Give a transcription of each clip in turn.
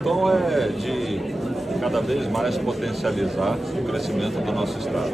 Então é de cada vez mais potencializar o crescimento do nosso Estado.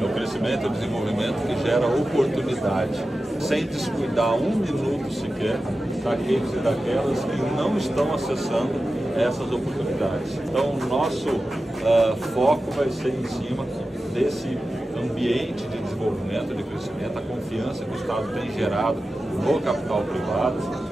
É o crescimento o desenvolvimento que gera oportunidade, sem descuidar um minuto sequer daqueles e daquelas que não estão acessando essas oportunidades. Então o nosso uh, foco vai ser em cima desse ambiente de desenvolvimento, de crescimento, a confiança que o Estado tem gerado no capital privado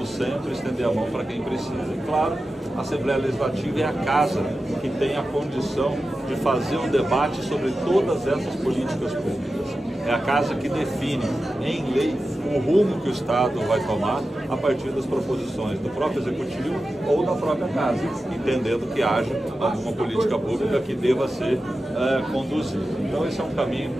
eh, e buscando sempre estender a mão para quem precisa. E claro, a Assembleia Legislativa é a casa que tem a condição de fazer um debate sobre todas essas políticas públicas. É a casa que define em lei o rumo que o Estado vai tomar a partir das proposições do próprio Executivo ou da própria Casa, entendendo que haja alguma política pública que deva ser é, conduzida. Então esse é um caminho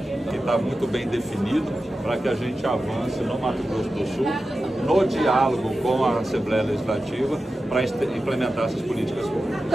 que está muito bem definido para que a gente avance no Mato Grosso do Sul, no diálogo com a Assembleia Legislativa, para implementar essas políticas públicas.